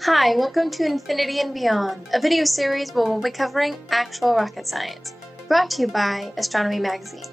Hi, welcome to Infinity and Beyond, a video series where we'll be covering actual rocket science, brought to you by Astronomy Magazine.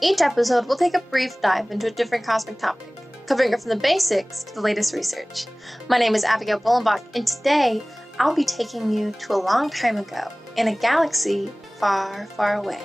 Each episode will take a brief dive into a different cosmic topic, covering it from the basics to the latest research. My name is Abigail Bollenbach, and today I'll be taking you to a long time ago in a galaxy far, far away.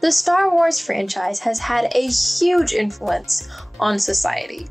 The Star Wars franchise has had a huge influence on society.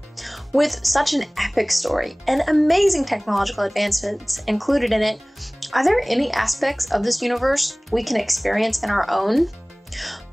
With such an epic story and amazing technological advancements included in it, are there any aspects of this universe we can experience in our own?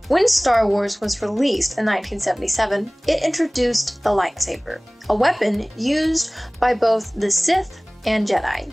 When Star Wars was released in 1977, it introduced the lightsaber, a weapon used by both the Sith and Jedi.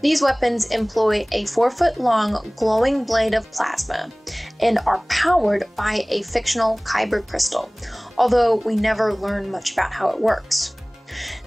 These weapons employ a four foot long glowing blade of plasma and are powered by a fictional Kyber crystal, although we never learn much about how it works.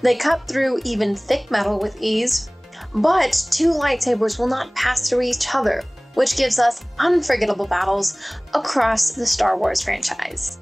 They cut through even thick metal with ease, but two lightsabers will not pass through each other, which gives us unforgettable battles across the Star Wars franchise.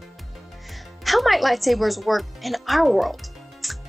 How might lightsabers work in our world?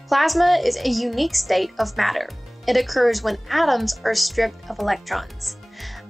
Plasma is a unique state of matter. It occurs when atoms are stripped of electrons.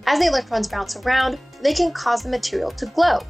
As the electrons bounce around, they can cause the material to glow.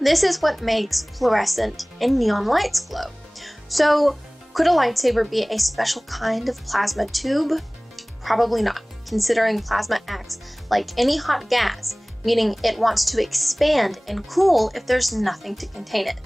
This is what makes fluorescent and neon lights glow. So, could a lightsaber be a special kind of plasma tube? Probably not, considering plasma acts like any hot gas, meaning it wants to expand and cool if there's nothing to contain it.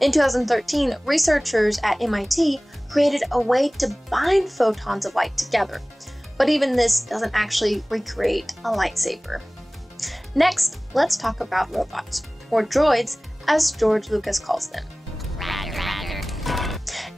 In 2013, researchers at MIT created a way to bind photons of light together, but even this doesn't actually recreate a lightsaber. Next, let's talk about robots, or droids as George Lucas calls them.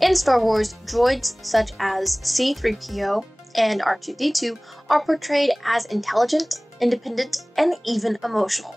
In Star Wars, droids such as C3PO and R2D2 are portrayed as intelligent, independent, and even emotional.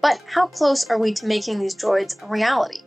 But how close are we to making these droids a reality?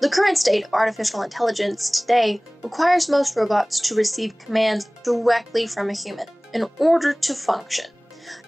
The current state of artificial intelligence today requires most robots to receive commands directly from a human in order to function.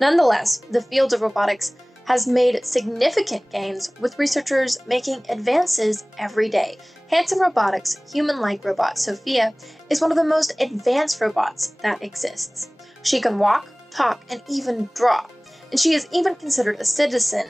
Nonetheless, the field of robotics has made significant gains, with researchers making advances every day. Hanson Robotics' human like robot Sophia is one of the most advanced robots that exists. She can walk, talk, and even draw, and she is even considered a citizen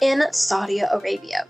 in Saudi Arabia.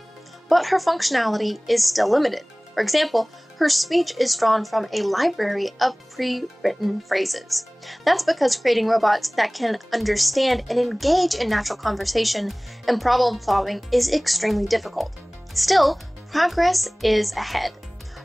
But her functionality is still limited. For example, her speech is drawn from a library of pre written phrases. That's because creating robots that can understand and engage in natural conversation and problem solving is extremely difficult. Still, progress is ahead.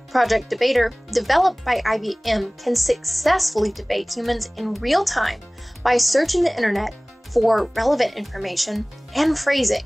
Project Debater, developed by IBM, can successfully debate humans in real time by searching the internet for relevant information and phrasing.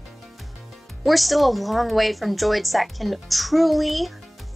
We're still a long way from droids that can truly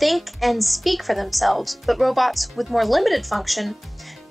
think and speak for themselves, but robots with more limited function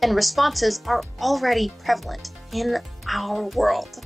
and responses are already prevalent in our world.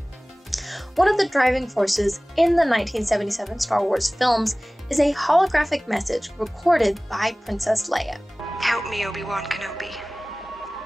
One of the driving forces in the 1977 Star Wars films is a holographic message recorded by Princess Leia. Help me, Obi-Wan Kenobi.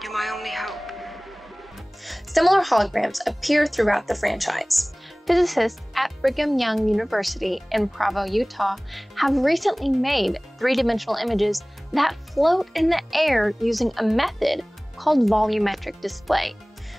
You're my only hope. Similar holograms appear throughout the franchise. Physicists at Brigham Young University in Provo, Utah, have recently made three dimensional images that float in the air using a method called volumetric display.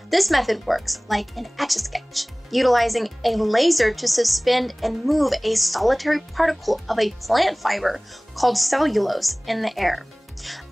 This method works like an etch a sketch, utilizing a laser to suspend and move a solitary particle of a plant fiber called cellulose in the air.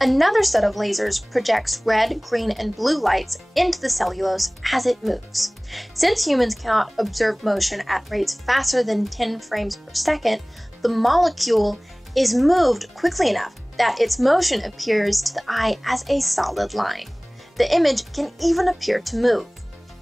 Another set of lasers projects red, green, and blue lights into the cellulose as it moves. Since humans cannot observe motion at rates faster than 10 frames per second, the molecule is moved quickly enough that its motion appears to the eye as a solid line. The image can even appear to move.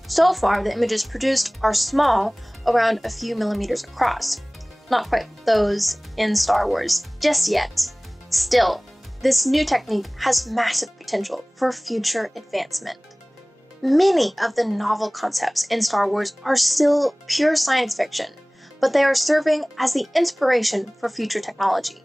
So far, the images produced are small, around a few millimeters across. Not quite those in Star Wars just yet. Still, this new technique has massive potential for future advancement. Many of the novel concepts in Star Wars are still pure science fiction, but they are serving as the inspiration for future technology.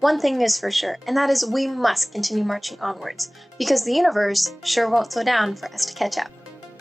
One thing is for sure, and that is we must continue marching onwards, because the universe sure won't slow down for us to catch up.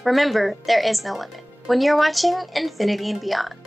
Remember, there is no limit when you're watching Infinity and Beyond.